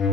I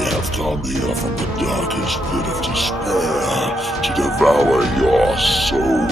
have come here from the darkest pit of despair to devour your soul.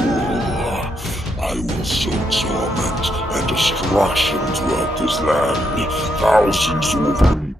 I will sow torment and destruction throughout this land. Thousands will weep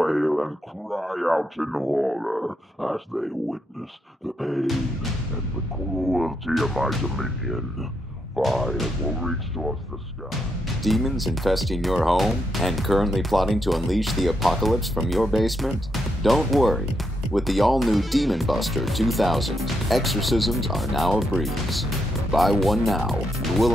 wail and cry out in horror as they witness the pain and the cruelty of my dominion. Fire will reach towards the sky. Demons infesting your home and currently plotting to unleash the apocalypse from your basement? Don't worry. With the all new Demon Buster 2000, exorcisms are now a breeze. Buy one now. and We'll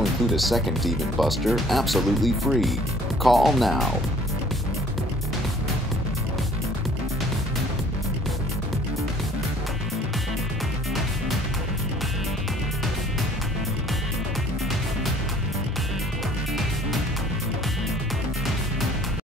include a second Demon Buster absolutely free. Call now